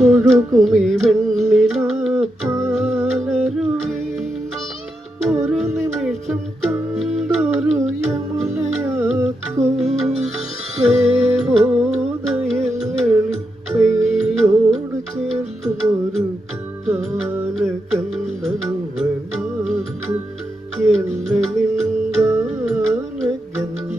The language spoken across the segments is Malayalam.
ഒഴുകുമി വെണ്ണില പാലരുവേ. ഒരു നിമിഷം കൊണ്ടൊരു യമുനയാക്കൂ. പ്രേമോദയങ്ങളിൽ പെയ്യോട് ചേർക്കുമൊരു ഗാനഗന്ധർവനാക്കൂ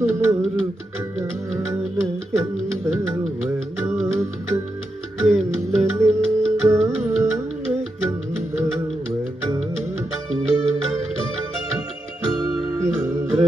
ചേർക്കുമൊരു ഗാനഗന്ധർവനാക്കും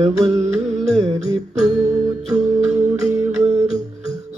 ഇന്ദ്രവല്ലരി പൂച്ചൂടി വരും.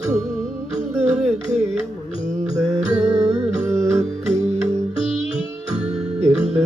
സുന്ദര ഹേമന്തരാത്രി എന്നെ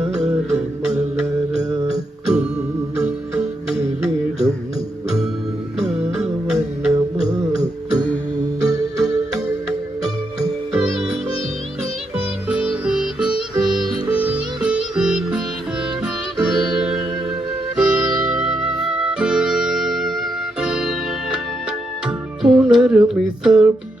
ഉണരുമി സർപ്പലതാസദനം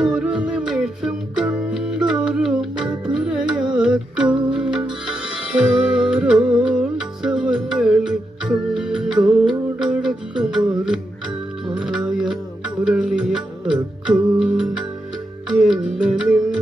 ഒരു നിമിഷം കൊണ്ടൊരു മധുരയാക്കൂ. ഓരോത്സവങ്ങളിൽ കൊണ്ടോടക്കുമൊരു മായ മുരളിയാക്കൂ എന്നെ നിന്മായ